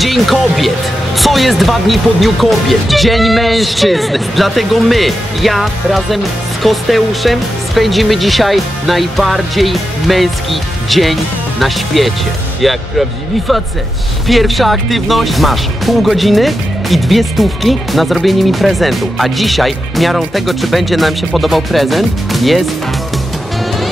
Dzień Kobiet. Co jest dwa dni po Dniu Kobiet? Dzień Mężczyzn. Dlatego my, ja razem z Kosteuszem spędzimy dzisiaj najbardziej męski dzień na świecie. Jak prawdziwi faceci. Pierwsza aktywność. Masz pół godziny i dwie stówki na zrobienie mi prezentu. A dzisiaj miarą tego, czy będzie nam się podobał prezent, jest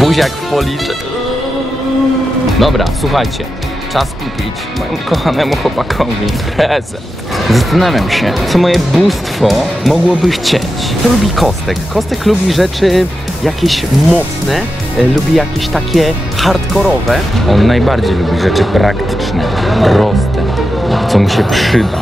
buziak w policzek. Dobra, słuchajcie. Czas kupić mojemu kochanemu chłopakowi prezent. Zastanawiam się, co moje bóstwo mogłoby chcieć. To lubi Kostek. Kostek lubi rzeczy jakieś mocne, e, lubi jakieś takie hardkorowe. On najbardziej lubi rzeczy praktyczne, proste, co mu się przyda,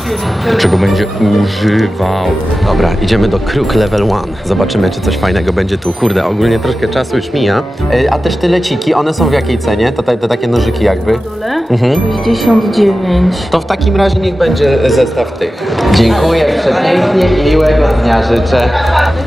do czego będzie używał. Dobra, idziemy do Kruk Level 1. Zobaczymy, czy coś fajnego będzie tu. Kurde, ogólnie troszkę czasu już mija. E, a te sztyleciki, one są w jakiej cenie? To te, te takie nożyki jakby. dole 69. To w takim razie niech będzie zestaw tych. Dziękuję przepięknie i miłego dnia życzę.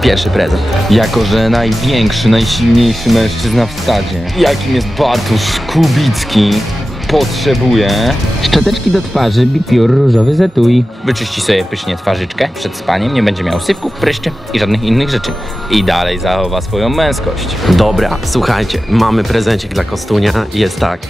Pierwszy prezent. Jako, że największy, najsilniejszy mężczyzna w stadzie, jakim jest Bartusz Kubicki, potrzebuje... Szczoteczki do twarzy, bipiór różowy zetui. Wyczyści sobie pysznie twarzyczkę przed spaniem, nie będzie miał syfków, pryszczy i żadnych innych rzeczy. I dalej zachowa swoją męskość. Dobra, słuchajcie, mamy prezencik dla Kostunia. Jest tak,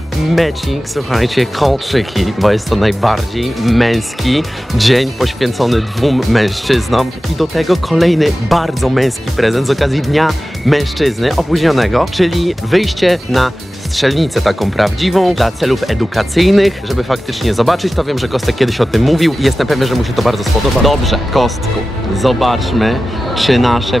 matching, słuchajcie, kolczyki, bo jest to najbardziej męski dzień poświęcony dwóm mężczyznom. I do tego kolejny bardzo męski prezent z okazji Dnia Mężczyzny opóźnionego, czyli wyjście na strzelnicę taką prawdziwą dla celów edukacyjnych, żeby faktycznie zobaczyć to. Wiem, że Kostek kiedyś o tym mówił i jestem pewien, że mu się to bardzo spodoba. Dobrze, Kostku, zobaczmy, czy nasze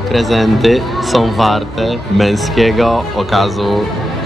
prezenty są warte męskiego okazu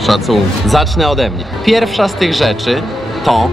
szacunku. Zacznę ode mnie. Pierwsza z tych rzeczy to,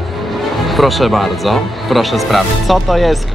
proszę bardzo, proszę sprawdzić, co to jest.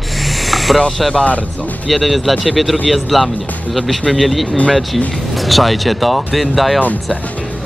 Proszę bardzo. Jeden jest dla ciebie, drugi jest dla mnie. Żebyśmy mieli matching. Czajcie to. Dyndające.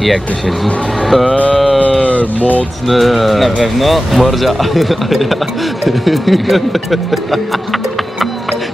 I jak to siedzi? Eee, mocne. Na pewno? Mordzia.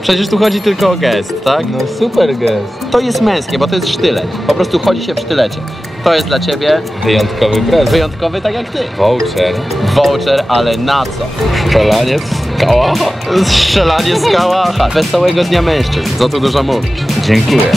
Przecież tu chodzi tylko o gest, tak? No super gest. To jest męskie, bo to jest sztylet. Po prostu chodzi się w sztylecie. To jest dla ciebie Wyjątkowy prezent. wyjątkowy tak jak ty. Voucher. Voucher, ale na co? Strzelanie z kałacha. Strzelanie z kałacha. Wesołego dnia mężczyzn. Co tu dużo mówić. Dziękuję.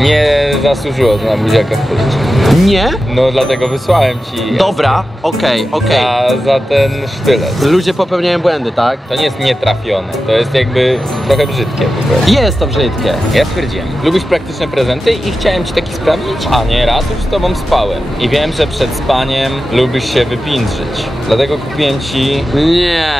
Nie zasłużyło to na buziaka w policzek. Nie? No dlatego wysłałem ci Dobra, okej, okej. za, za ten sztylet. Ludzie popełniają błędy, tak? To nie jest nietrafione, to jest jakby trochę brzydkie po prostu. Jest to brzydkie. Ja stwierdziłem, lubisz praktyczne prezenty i chciałem ci taki sprawdzić, a nie raz już z tobą spałem. I wiem, że przed spaniem lubisz się wypindrzyć. Dlatego kupiłem ci... Nie,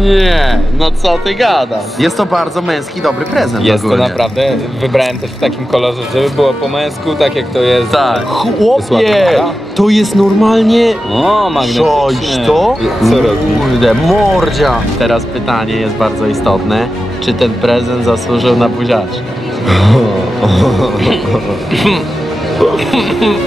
nie, no co ty gadasz? Jest to bardzo męski, dobry prezent Jest to ogólnie. naprawdę, wybrałem też w takim kolorze, żeby było po męsku, tak jak to jest. Tak. Chłopie, to jest normalnie... O, magnetyczne. Cześć to? Co robi? Kurde, mordzia. Teraz pytanie jest bardzo istotne. Czy ten prezent zasłużył na buziaczkę?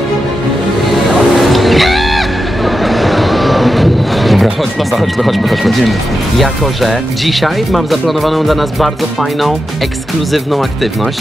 Dobra, chodźmy, chodźmy, chodźmy, chodźmy. Idziemy. Jako, że dzisiaj mam zaplanowaną dla nas bardzo fajną, ekskluzywną aktywność,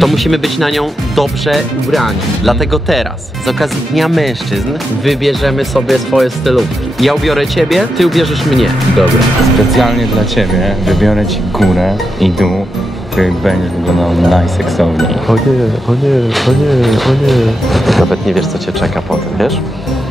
to musimy być na nią dobrze ubrani. Dlatego teraz, z okazji Dnia Mężczyzn, wybierzemy sobie swoje stylówki. Ja ubiorę ciebie, ty ubierzesz mnie. Dobra. Specjalnie dla ciebie wybiorę ci górę i dół, który będzie wyglądał najseksowniej. O nie, o nie, o nie, o nie. Nawet nie wiesz, co cię czeka po tym, wiesz?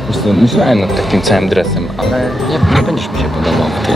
Wiesz co, myślałem nad takim całym dresem, ale nie, nie będziesz mi się podobał w tym.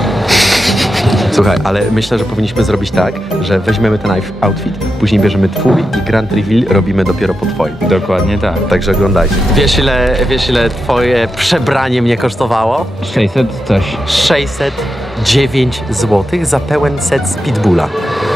Słuchaj, ale myślę, że powinniśmy zrobić tak, że weźmiemy ten outf- outfit, później bierzemy twój i Grand Reveal robimy dopiero po twoim. Dokładnie tak. Także oglądajcie. Wiesz ile, wiesz ile twoje przebranie mnie kosztowało? 600 coś. 609 zł za pełen set z Pitbulla.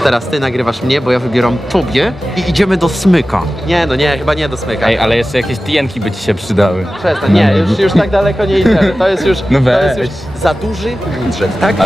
Teraz ty nagrywasz mnie, bo ja wybieram tobie i idziemy do smyka. Nie no, nie, chyba nie do smyka. Ej, ale jeszcze jakieś tienki by ci się przydały. Przestań, nie, już, już tak daleko nie idziemy. To jest już, No to jest już za duży budżet, tak?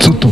Co to?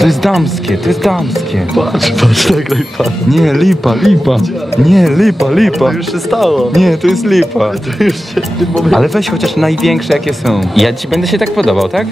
To jest damskie, to jest damskie. Patrz, patrz, nagraj pan. Nie, lipa, lipa. Nie, lipa, lipa. To już się stało. Nie, to jest lipa. To już się w tym momencie... Ale weź chociaż największe jakie są. Ja ci będę się tak podobał, tak?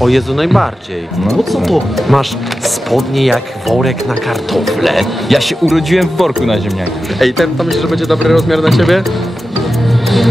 O Jezu, najbardziej. No. No co to? Masz spodnie jak worek na kartofle. Ja się urodziłem w worku na ziemniaki. Ej, ten to myślisz, że będzie dobry rozmiar na ciebie?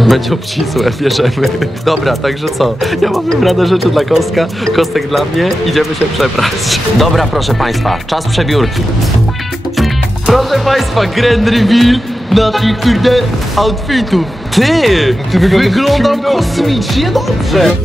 Będzie obcisłe, bierzemy. Dobra, także co? Ja mam wybrane rzeczy dla Kostka, Kostek dla mnie, idziemy się przebrać. Dobra, proszę Państwa, czas przebiórki. Proszę Państwa, grand reveal naszych kurde outfitów. Ty! Wyglądam kosmicznie dobrze!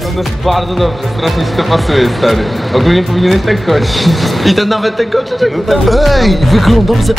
Wyglądasz bardzo dobrze, strasznie ci to pasuje, stary. Ogólnie powinieneś tak chodzić. I ten nawet ten koczyczek. Ej, wyglądam ze...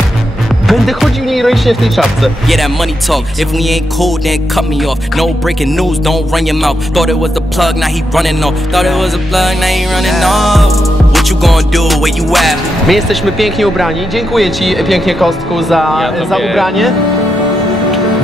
Będę chodził nieironicznie w tej czapce. Yeah, that money talk. If we ain't cool, then cut me off. No breaking news, don't run your mouth. Thought it was the plug, now he running off. Thought it was a plug, now he running off. What you gonna do? Where you at? My jesteśmy pięknie ubrani. Dziękuję Ci pięknie Kostku za, Ja tobie. za ubranie.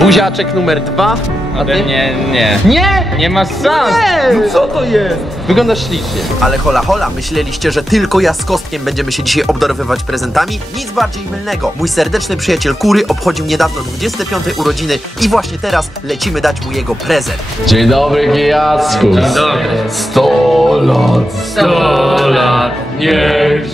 Buziaczek numer dwa. A Ode ty? mnie nie. Nie! Nie masz szans! Nie! Co to jest? Wyglądasz ślicznie. Ale hola hola, myśleliście, że tylko ja z Kostkiem będziemy się dzisiaj obdarowywać prezentami? Nic bardziej mylnego. Mój serdeczny przyjaciel Kury obchodził niedawno 25 urodziny i właśnie teraz lecimy dać mu jego prezent. Dzień dobry, Gijacku. Dzień dobry. Sto lat, sto lat, niech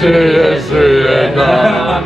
żyje, żyje nam.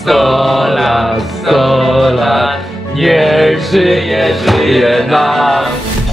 Sto lat, sto lat, niech żyje, żyje nam.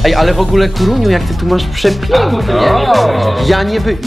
Ej, ale w ogóle Kuruniu, jak ty tu masz przepięknie. Ja nie by...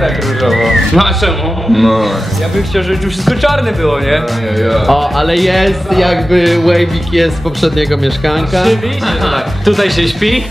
Tak różowo. No a czemu? No. Ja bym chciał, żeby tu wszystko czarne było, nie? O, ale jest jakby Wavik jest z poprzedniego mieszkanka. Oczywiście, że tak. Tutaj się śpi.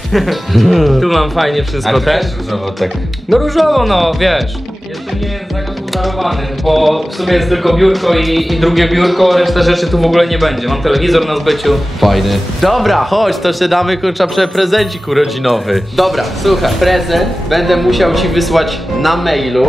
tu mam fajnie wszystko też. różowo, tak. No różowo, no wiesz. Jeszcze nie jest zagospodarowany, bo w sumie jest tylko biurko i, i drugie biurko, reszta rzeczy tu w ogóle nie będzie. Mam telewizor na zbyciu. Fajny. Dobra, chodź, to się damy kurcza prze prezencik urodzinowy. Dobra, słuchaj, prezent będę musiał ci wysłać na mailu,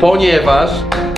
ponieważ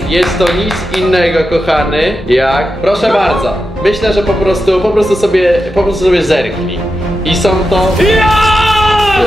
jest to nic innego, kochany, jak... Proszę bardzo. Myślę, że po prostu, po prostu sobie, po prostu sobie zerknij. I są to... Ja!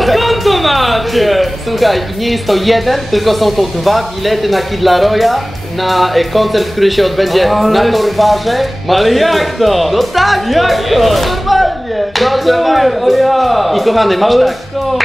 Skąd to macie? Słuchaj, nie jest to jeden, tylko są to dwa bilety na Kidla Roya na e, koncert, który się odbędzie na Torwarze. Masz Ale jak to? No tak! Jak to? Normalnie! Proszę O bardzo. ja! I kochany, masz Ale tak. skąd?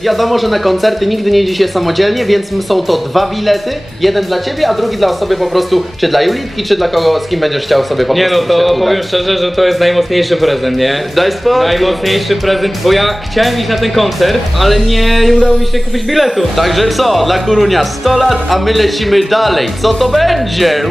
Wiadomo, że na koncerty nigdy nie idzie się samodzielnie, więc są to dwa bilety. Jeden dla ciebie, a drugi dla osoby po prostu, czy dla Julitki, czy dla kogo, z kim będziesz chciał sobie po Nie no, prostu to się udać. powiem szczerze, że to jest najmocniejszy prezent, nie? Daj spokój. Najmocniejszy prezent, bo ja chciałem iść na ten koncert, ale nie udało mi się kupić biletu. Także co, dla Kurunia 100 lat, a my lecimy dalej. Co to będzie?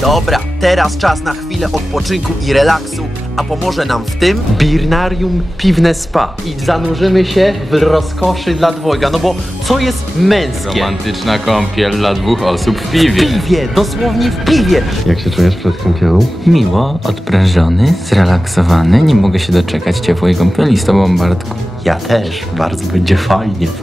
Dobra, teraz czas na chwilę odpoczynku i relaksu, a pomoże nam w tym Birnarium Piwne Spa i zanurzymy się w rozkoszy dla dwojga, no bo co jest męskie? Romantyczna kąpiel dla dwóch osób w piwie. w piwie, dosłownie w piwie. Jak się czujesz przed kąpielą? Miło, odprężony, zrelaksowany, nie mogę się doczekać ciepłej kąpieli z tobą, Bartku. Ja też, bardzo będzie fajnie, w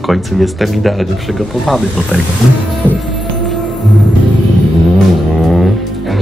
końcu jestem idealnie przygotowany do tego.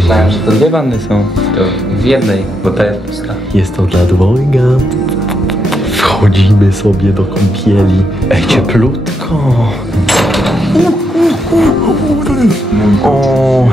Myślałem, że to dwie wanny są. To w jednej, bo ta jest pusta. Jest to dla dwojga. Wchodzimy sobie do kąpieli. Ej, cieplutko. O,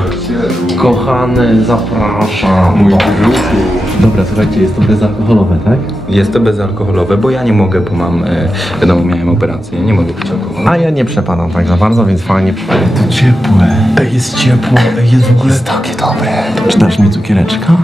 kochany, zapraszam. Mój brzuchu. Dobra, słuchajcie, jest to bezalkoholowe, tak? Jest to bezalkoholowe, bo ja nie mogę, bo mam, e, wiadomo, miałem operację, nie mogę pić alkoholu. A ja nie przepadam tak za bardzo, więc fajnie. To ciepłe. Ej, jest ciepło. Ej, jest w ogóle... Jest takie dobre. Czy dasz mi cukiereczka?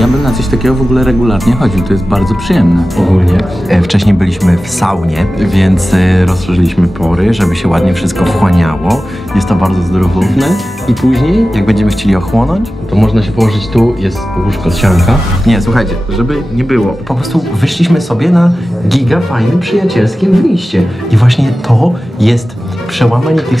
Ja bym na coś takiego w ogóle regularnie chodził, to jest bardzo przyjemne. Ogólnie. E, wcześniej byliśmy w saunie, więc e, rozszerzyliśmy pory, żeby się ładnie wszystko wchłaniało. Jest to bardzo zdrowotne. I później, jak będziemy chcieli ochłonąć, to można się położyć tu, jest łóżko z sianka. Nie, słuchajcie, żeby nie było, po prostu wyszliśmy sobie na giga fajne, przyjacielskie wyjście. I właśnie to jest przełamanie tych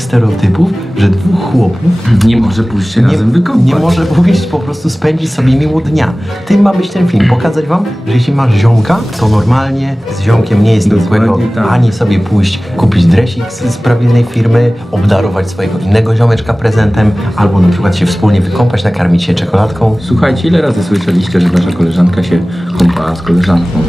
stereotypów, że dwóch chłopów Nie może pójść się nie, razem wykąpać. nie może pójść po prostu spędzić sobie miło dnia. Tym ma być ten film. Pokazać wam, że jeśli masz ziomka, to normalnie z ziomkiem nie jest nic złego. tak. Ani sobie pójść kupić dresik z, z prawilnej firmy, obdarować swojego innego ziomeczka prezentem, albo na przykład się wspólnie wykąpać, nakarmić się czekoladką. Słuchajcie, ile razy słyszeliście, że wasza koleżanka się kąpała z koleżanką?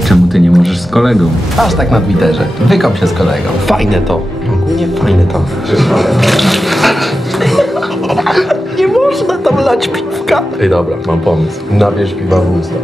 Czemu ty nie możesz z kolegą? Aż tak na Twitterze. Wykąp się z kolegą. Fajne to. Ogólnie fajne to. Nie można tam lać piwka. Ej, dobra, mam pomysł. Nabierz piwa w usta.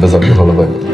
Bezalkoholowego.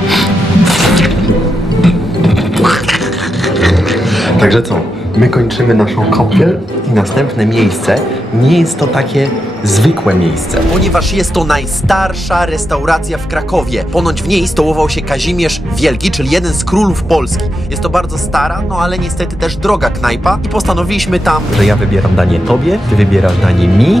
My kończymy naszą kąpiel i następne miejsce nie jest to takie zwykłe miejsce. Ponieważ jest to najstarsza restauracja w Krakowie. Ponoć w niej stołował się Kazimierz Wielki, czyli jeden z królów Polski. Jest to bardzo stara, no ale niestety też droga knajpa i postanowiliśmy tam Że ja wybieram danie tobie, ty wybierasz danie mi,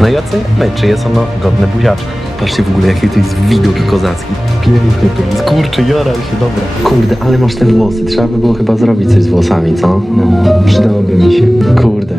no i oceniamy, czy jest ono godne buziaczka. Patrzcie w ogóle, jaki to jest widok kozacki. Pięknie to jest. Kurczę, jara się, dobra. Kurde, ale masz te włosy. Trzeba by było chyba zrobić coś z włosami, co? No, przydałoby mi się. Kurde.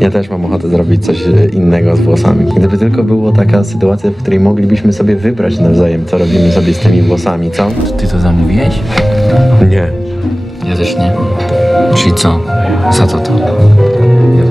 Ja też mam ochotę zrobić coś e, innego z włosami. Gdyby tylko była taka sytuacja, w której moglibyśmy sobie wybrać nawzajem, co robimy sobie z tymi włosami, co? Ty to zamówiłeś? Nie. Ja też nie. Czyli co? Za co to?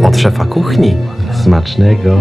Od szefa kuchni. Smacznego.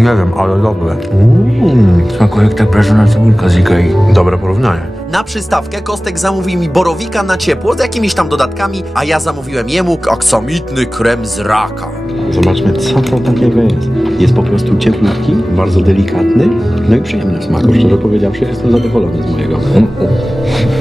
Nie wiem, ale dobre. Mm, Smakuje jak ta prażona cebulka z Ikei. dobre porównanie. Na przystawkę Kostek zamówił mi borowika na ciepło z jakimiś tam dodatkami, a ja zamówiłem jemu aksamitny krem z raka. Zobaczmy, co to takiego jest. Jest po prostu cieplutki, bardzo delikatny, no i przyjemny w smaku. Szczerze powiedziawszy, jestem zadowolony z mojego.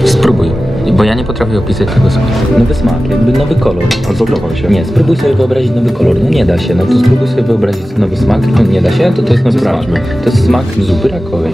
Spróbuj. Bo ja nie potrafię opisać tego smaku. Nowy smak, jakby nowy kolor. A zobrował się. Nie, spróbuj sobie wyobrazić nowy kolor. No nie da się. No to spróbuj sobie wyobrazić nowy smak. No nie da się, to to jest nowy Sprawdźmy. smak. To jest smak zupy rakowej.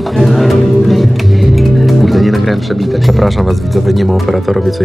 Kurde, nie nagrałem przebitek. Przepraszam was widzowie, nie ma operatora, wie co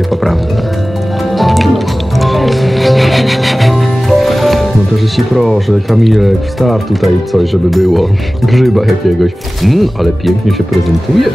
je poprawi. No to, że ci proszę, Kamilek, wstaw tutaj coś, żeby było. Grzyba jakiegoś. Mmm, ale pięknie się prezentuje.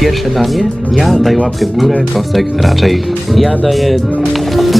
Pierwsze danie, ja daję łapkę w górę, kostek raczej, Ja daję...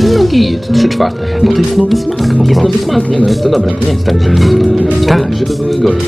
No git, trzy czwarte. bo to jest nowy smak po Jest nowy smak, nie no, jest to dobre. To nie jest tak, że nie Tak. Grzyby były gorsze.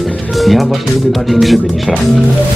Ja właśnie lubię bardziej grzyby niż raki.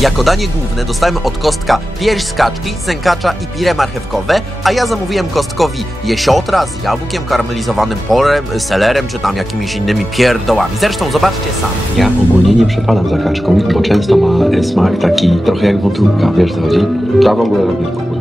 Jako danie główne dostałem od Kostka pierś z kaczki, sękacza i pire marchewkowe, a ja zamówiłem Kostkowi jesiotra z jabłkiem karmelizowanym porem, selerem czy tam jakimiś innymi pierdołami. Zresztą zobaczcie sami. Ja ogólnie nie przepadam za kaczką, bo często ma e, smak taki trochę jak wątróbka, wiesz co chodzi? Ja w ogóle trochę.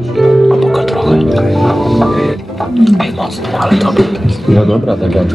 Ej, mocno, ale jest. No dobra, tak jak.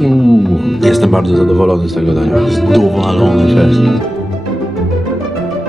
Uuu, jestem bardzo zadowolony z tego dania. Zdowalony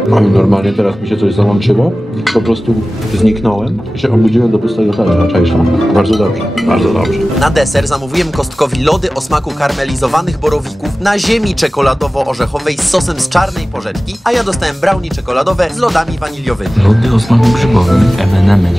Mam normalnie teraz mi się coś załączyło. Po prostu zniknąłem i się obudziłem do pustego talerza. Cześć. Bardzo dobrze, bardzo dobrze. Na deser zamówiłem Kostkowi lody o smaku karmelizowanych borowików na ziemi czekoladowo-orzechowej z sosem z czarnej porzeczki, a ja dostałem brownie czekoladowe z lodami waniliowymi. Lody o smaku grzybowym. Ewenement.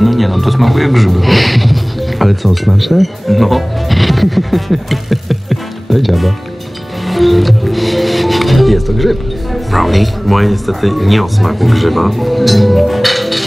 No nie no, to smakuje grzyby. Ale co, smaczne? No. Daj dziaba. Jest to grzyb. Brownie. Moje niestety nie o smaku grzyba.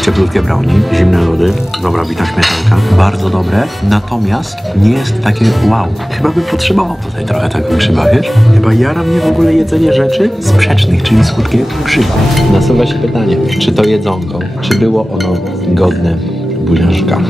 Cieplutkie brownie, zimne lody, dobra bita śmietanka, bardzo dobre, natomiast nie jest takie wow. Chyba bym potrzebował tutaj trochę tego grzyba, wiesz? Chyba jara mnie w ogóle jedzenie rzeczy sprzecznych, czyli słodkiego grzyba. Nasuwa się pytanie, czy to jedzonko, czy było ono godne buziaczka?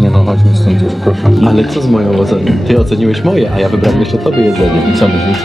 Nie no, chodźmy stąd już, proszę. Ale co z moją oceną? Ty oceniłeś moje, a ja wybrałem jeszcze tobie jedzenie. Co myślisz?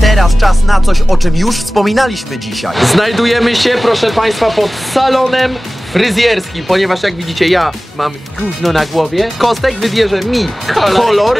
Teraz czas na coś, o czym już wspominaliśmy dzisiaj. Znajdujemy się, proszę Państwa, pod salonem fryzjerskim, ponieważ jak widzicie ja mam gówno na głowie. Kostek wybierze mi kolor,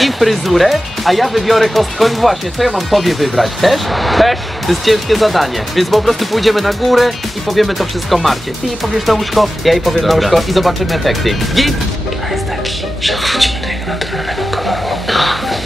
i fryzurę, a ja wybiorę kostkowi właśnie, co ja mam tobie wybrać? Też? Też. To jest ciężkie zadanie, więc po prostu pójdziemy na górę i powiemy to wszystko Marcie. Ty jej powiesz na łóżko, ja jej powiem na łóżko i zobaczymy efekty. Git?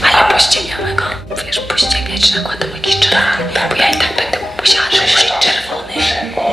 Ale pościemniałego. Wiesz, pościemniać, że nakładam jakiś czerwony. Bo ja i tak będę mu musiała nałożyć czerwony.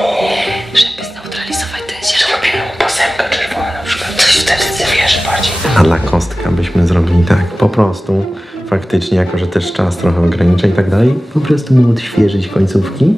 Pasemkę czerwona na przykład. Coś wtedy wierzy bardziej. A dla kostka byśmy zrobili tak, po prostu faktycznie, jako że też czas trochę ogranicza i tak dalej, po prostu mu odświeżyć końcówki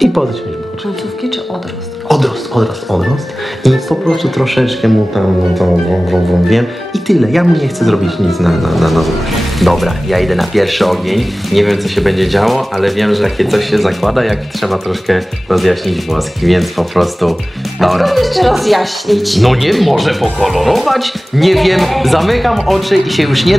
i podciąć boczek. Końcówki czy odrost? Odrost, odrost, odrost i po prostu troszeczkę mu tam no, to wą, wą, wą, wiem i tyle. Ja mu nie chcę zrobić nic na, na, na, na złość. Dobra, ja idę na pierwszy ogień. Nie wiem, co się będzie działo, ale wiem, że takie coś się zakłada, jak trzeba troszkę rozjaśnić włoski, więc po prostu... Dobra. Jeszcze rozjaśnić. No nie może pokolorować? Nie wiem, zamykam oczy i się już nie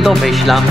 domyślam.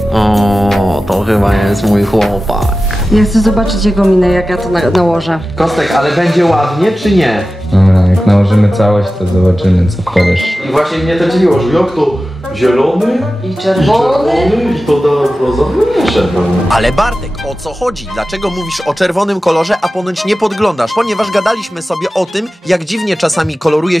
O, to chyba jest mój chłopak. Ja chcę zobaczyć jego minę, jak ja to na nałożę. Kostek, ale będzie ładnie czy nie? Dobra, jak na nałożymy całość, to zobaczymy co powiesz. I właśnie mnie to dziwiło, że jak to zielony I czerwony. i to da brązowy? Nie szedł. Ale Bartek, o co chodzi? Dlaczego mówisz o czerwonym kolorze, a ponoć nie podglądasz? Ponieważ gadaliśmy sobie o tym, jak dziwnie czasami koloruje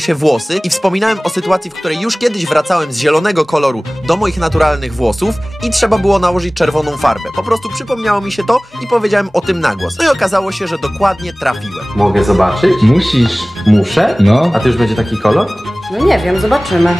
się włosy i wspominałem o sytuacji, w której już kiedyś wracałem z zielonego koloru do moich naturalnych włosów i trzeba było nałożyć czerwoną farbę. Po prostu przypomniało mi się to i powiedziałem o tym na głos. No i okazało się, że dokładnie trafiłem. Mogę zobaczyć? Musisz. Muszę? No. A to już będzie taki kolor? No nie wiem, zobaczymy.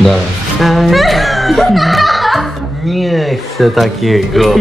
Dobra. Nie chcę takiego.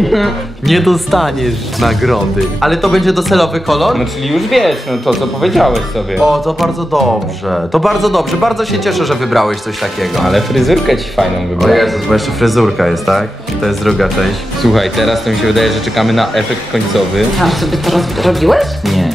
Nie dostaniesz nagrody. Ale to będzie docelowy kolor? No czyli już wiesz, no to co powiedziałeś sobie. O, to bardzo dobrze. To bardzo dobrze. Bardzo się cieszę, że wybrałeś coś takiego. Ale fryzurkę ci fajną O wybrałem. Jezus, bo jeszcze fryzurka jest, tak? To jest druga część. Słuchaj, teraz to mi się wydaje, że czekamy na efekt końcowy. Tam sobie to roz- robiłeś? Nie.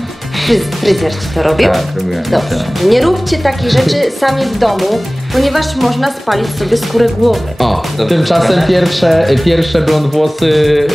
Fryz, fryzjer ci to robił? Tak, robiłem. Dobrze. Nie róbcie takich rzeczy sami w domu, ponieważ można spalić sobie skórę głowy. O, Dobrze. tymczasem pierwsze, pierwsze blond włosy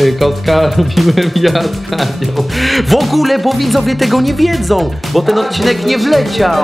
y, kostka robiłem ja z Hanią. W ogóle, bo widzowie tego nie wiedzą, bo ten odcinek nie wleciał.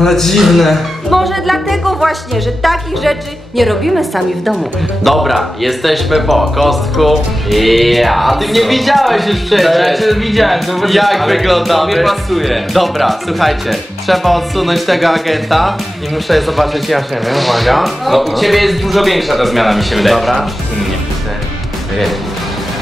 Ale dziwne. Może dlatego właśnie, że takich rzeczy nie robimy sami w domu. Dobra, jesteśmy po kostku. Ja, a ty mnie widziałeś już przecież. cię widziałem, to Jak wyglądamy? To mi pasuje. Dobra, słuchajcie, trzeba odsunąć tego agenta i muszę zobaczyć ja siebie, uwaga. No u ciebie jest dużo większa ta zmiana mi się wydaje. Dobra. U mnie.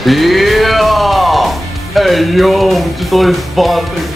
Jo! Ej, jo, czy to jest Bartek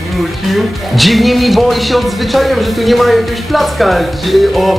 Dziwnie mi, bo oni się odzwyczają, że tu nie ma jakiegoś placka dzi- o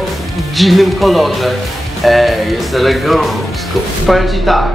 dziwnym kolorze. Ej, jest elegancko. Powiem ci tak,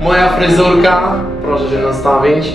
moja fryzurka, proszę się nastawić.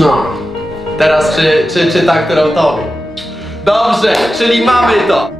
No. Teraz czy, czy, czy ta, którą tobie? Dobrze, czyli mamy to.